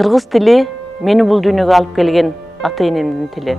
Қырғыз тілі мені бұл дүниеге алып келген ата энемдин тілі.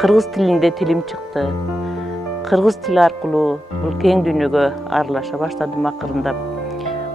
Қырғыз тілінде тілім шықты. Қырғыз тілі арқылы бұл кең дүниеге аралаша баштадым ақырындап.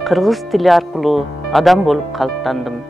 Қырғыз тілі арқылы адам болып қалыптандым.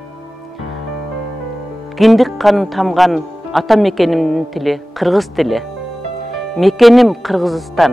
Киндик қаным тамған ата мекенімнің тілі қырғыз тілі мекеним кыргызстан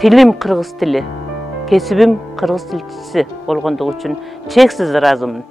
тилим кыргыз тили кесибим кыргыз тилчиси болгондугу үчүн чексиз ыраазымын